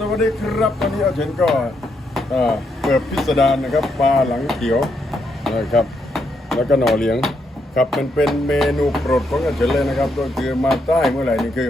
สวัสดีครับตอนนี้อาเชนก็เปิดพิสดารนะครับปลาหลังเขียวนะครับ แล้วก็หน่อเลี้ยงครับมันเป็นเมนูโปรดของอาเชนเลยนะครับก็คือมาใต้เมื่อไหร่นี่คือ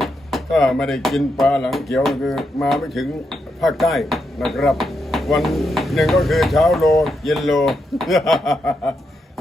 ถ้าไม่ได้กินปลาหลังเขียวคือมาไม่ถึงภาคใต้นะครับ วันหนึ่งก็คือเช้าโลเย็นโล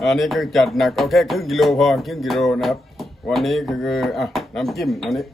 อันนี้คือจัดหนักเอาแค่ครึ่งกิโลพอครึ่งกิโลนะครับ วันนี้ก็คืออะน้ำจิ้มอันนี้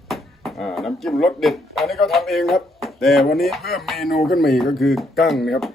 อ่าน้ำจิ้มรสเด็ดอันนี้ก็ทำเองครับ แต่วันนี้เพิ่มเมนูขึ้นมาอีกก็คือกั้งนะครับ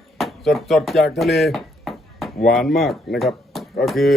สดสดๆจากทะเลหวานมากนะครับ ก็คือ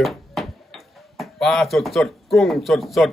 ปลาสดสดๆกุ้งสดสด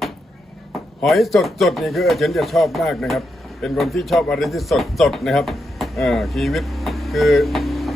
ๆหอยสดสดๆนี่คือฉันจะชอบมากนะครับ เป็นคนที่ชอบอะไรที่สดสดๆนะครับอ่าชีวิตคือ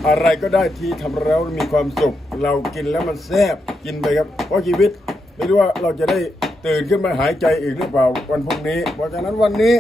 อะไรก็ได้ที่ทำแล้วมีความสุข เรากินแล้วมันแซ่บกินไปครับ เพราะชีวิตไม่รู้ว่าเราจะได้ตื่นขึ้นมาหายใจอีกหรือเปล่าวันพรุ่งนี้ เพราะฉะนั้นวันนี้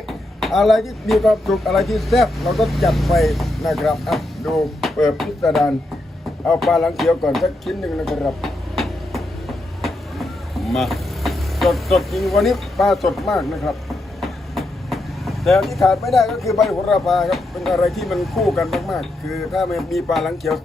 อะไรที่มีความสุขอะไรที่แซ่บเราก็จัดไปนะครับอะดูเปิดพิสดารเอาปลาหลังเขียวก่อนสักชิ้นหนึ่งนะครับมาสดสดจริงวันนี้ปลาสดมากนะครับ แต่ที่ขาดไม่ได้ก็คือใบโหระพาครับเป็นอะไรที่มันคู่กันมากๆ คือถ้าไม่มีปลาหลังเขียว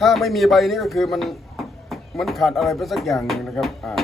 ถ้าไม่มีใบนี้ก็คือมันมันขาดอะไรไปสักอย่างหนึ่งนะครับอ่า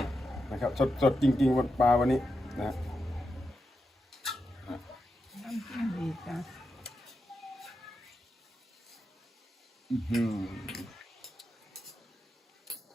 นะครับ สดสดจริงๆวันปลาวันนี้นะ ฮะดีจ้ะ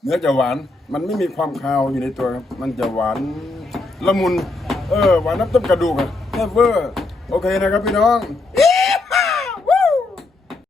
เนื้อจะหวาน มันไม่มีความคาวอยู่ในตัวครับ มันจะหวานละมุน เออ หวานน้ำต้มกระดูกอะแซ่บเวอร์ โอเคนะครับพี่น้องอ